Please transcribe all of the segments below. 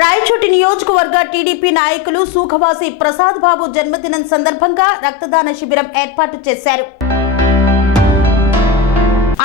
రాయచోటి నియోజకవర్గ టీడీపీ నాయకులు సూఖవాసి ప్రసాద్ బాబు జన్మదినం సందర్భంగా రక్తదాన శిబిరం ఏర్పాటు చేశారు.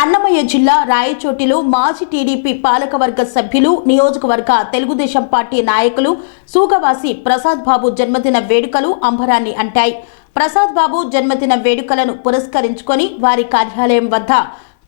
అన్నమయ్య జిల్లా రాయచోటిలో మాజీ టీడీపీ పాలకవర్గ సభ్యులు నియోజకవర్గ తెలుగుదేశం పార్టీ నాయకులు సూగవాసి ప్రసాద్ బాబు జన్మదిన వేడుకలు అంబరాన్ని అంటాయి. ప్రసాద్ బాబు జన్మదిన వేడుకలను పురస్కరించుకొని వారి కార్యాలయం వద్ద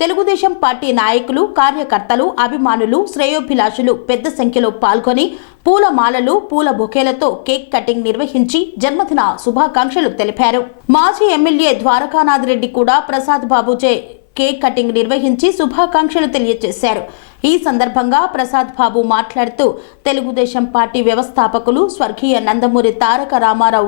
తెలుగుదేశం పార్టీ నాయకులు కార్యకర్తలు అభిమానులు శ్రేయోభిలాషులు పెద్ద సంఖ్యలో పాల్గొని పూల మాలలు పూల బొకేలతో కేక్ కటింగ్ నిర్వహించి జన్మదిన శుభాకాంక్షలు తెలిపారు. మాజీ ఎమ్మెల్యే ద్వారకానాథ్ రెడ్డి కూడా ప్రసాద్ బాబుచే కేక్ కటింగ్ నిర్వహించి శుభాకాంక్షలు తెలియజేశారు. ఈ సందర్భంగా ప్రసాద్ బాబు మాట్లాడుతూ తెలుగుదేశం పార్టీ వ్యవస్థాపకులు స్వర్గీయ నందమూరి తారక రామారావు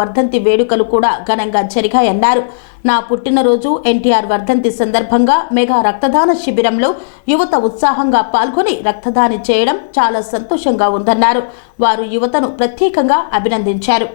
వర్ధంతి వేడుకలు కూడా ఘనంగా జరిగాయన్నారు. నా పుట్టినరోజు ఎన్టీఆర్ వర్ధంతి సందర్భంగా మెగా రక్తదాన శిబిరంలో యువత ఉత్సాహంగా పాల్గొని రక్తదానం చేయడం చాలా సంతోషంగా ఉందన్నారు. వారు యువతను ప్రత్యేకంగా అభినందించారు.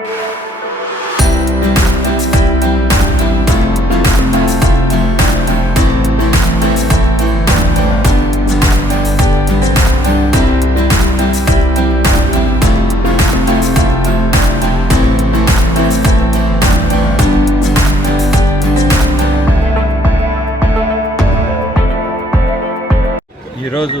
ఈరోజు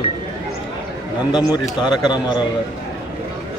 నందమూరి తారక రామారావు గారు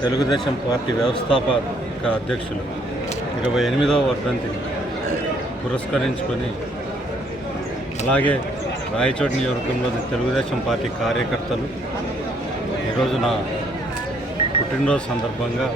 తెలుగుదేశం పార్టీ వ్యవస్థాపక అధ్యక్షులు ఇరవై ఎనిమిదవ వర్ధంతిని పురస్కరించుకొని అలాగే రాయచోటి నియోజకవర్గంలోని తెలుగుదేశం పార్టీ కార్యకర్తలు ఈరోజు నా పుట్టినరోజు సందర్భంగా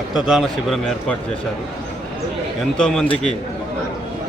రక్తదాన శిబిరం ఏర్పాటు చేశారు. ఎంతోమందికి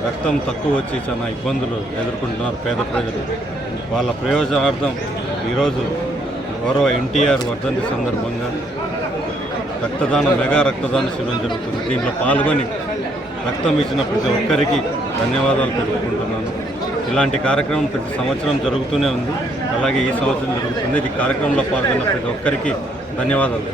రక్తం తక్కువ వచ్చి చాలా ఇబ్బందులు ఎదుర్కొంటున్నారు పేద ప్రజలు. వాళ్ళ ప్రయోజనార్థం ఈరోజు గౌరవ ఎన్టీఆర్ వర్ధంతి సందర్భంగా రక్తదానం మెగా రక్తదాన శిబిరం జరుగుతుంది. దీంట్లో పాల్గొని రక్తం ఇచ్చిన ప్రతి ఒక్కరికి ధన్యవాదాలు తెలుపుకుంటున్నాను. ఇలాంటి కార్యక్రమం ప్రతి సంవత్సరం జరుగుతూనే ఉంది. అలాగే ఈ సంవత్సరం జరుగుతుంది. ఈ కార్యక్రమంలో పాల్గొన్న ప్రతి ఒక్కరికి ధన్యవాదాలు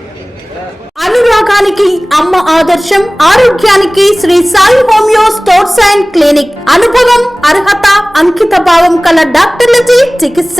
అనురాగానికి అమ్మ ఆదర్శం ఆరోగ్యానికి Shri Sai homeo stores and clinic. అనుభవం అర్హత అంకిత భావం కల డాక్టర్లచే చికిత్స.